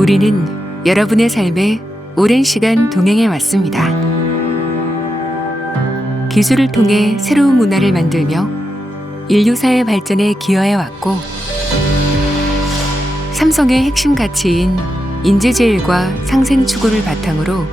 우리는 여러분의 삶에 오랜 시간 동행해 왔습니다. 기술을 통해 새로운 문화를 만들며 인류사의 발전에 기여해 왔고, 삼성의 핵심 가치인 인재제일과 상생 추구를 바탕으로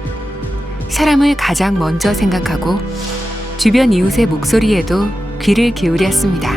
사람을 가장 먼저 생각하고 주변 이웃의 목소리에도 귀를 기울였습니다.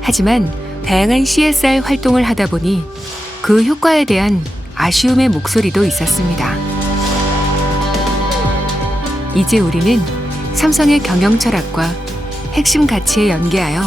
하지만 다양한 CSR 활동을 하다 보니 그 효과에 대한 아쉬움의 목소리도 있었습니다. 이제 우리는 삼성의 경영 철학과 핵심 가치에 연계하여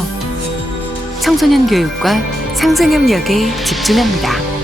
청소년 교육과 상생 협력에 집중합니다.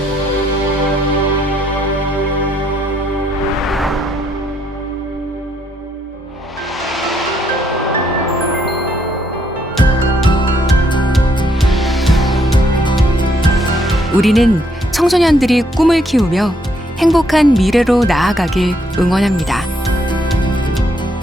우리는 청소년들이 꿈을 키우며 행복한 미래로 나아가길 응원합니다.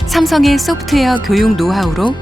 삼성의 소프트웨어 교육 노하우로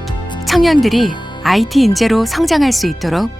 청년들이 IT 인재로 성장할 수 있도록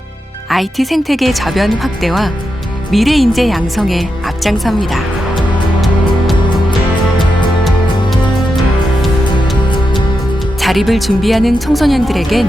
IT 생태계 저변 확대와 미래 인재 양성에 앞장섭니다. 자립을 준비하는 청소년들에겐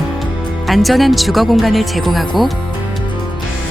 안전한 주거 공간을 제공하고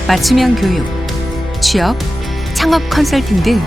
맞춤형 교육, 취업, 창업 컨설팅 등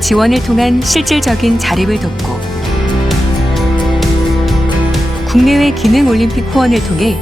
지원을 통한 실질적인 자립을 돕고 국내외 기능 올림픽 후원을 통해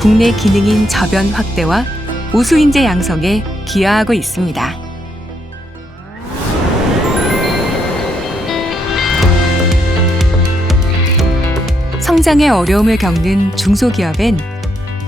국내 기능인 저변 확대와 우수 인재 양성에 기여하고 있습니다. 성장의 어려움을 겪는 중소기업엔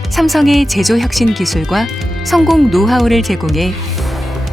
삼성의 제조 혁신 기술과 성공 노하우를 제공해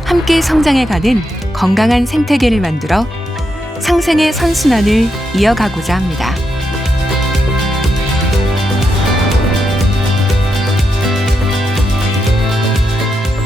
함께 성장해가는 건강한 생태계를 만들어 상생의 선순환을 이어가고자 합니다.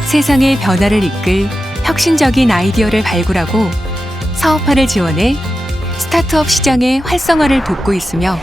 세상의 변화를 이끌 혁신적인 아이디어를 발굴하고 사업화를 지원해 스타트업 시장의 활성화를 돕고 있으며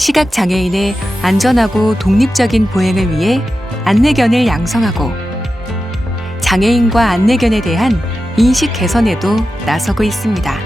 시각 장애인의 안전하고 독립적인 보행을 위해 안내견을 양성하고 장애인과 안내견에 대한 인식 개선에도 나서고 있습니다.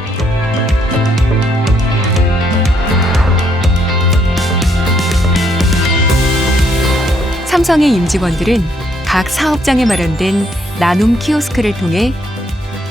삼성의 임직원들은 각 사업장에 마련된 나눔 키오스크를 통해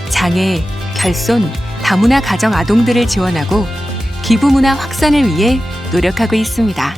장애, 결손, 다문화 가정 아동들을 지원하고 기부 문화 확산을 위해 노력하고 있습니다.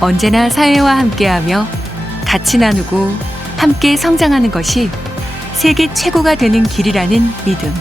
언제나 사회와 함께하며 같이 나누고 함께 성장하는 것이 세계 최고가 되는 길이라는 믿음.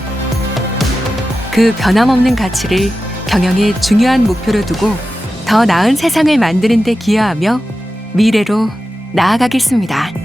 그 변함없는 가치를 경영의 중요한 목표로 두고 더 나은 세상을 만드는 데 기여하며 미래로 나아가겠습니다.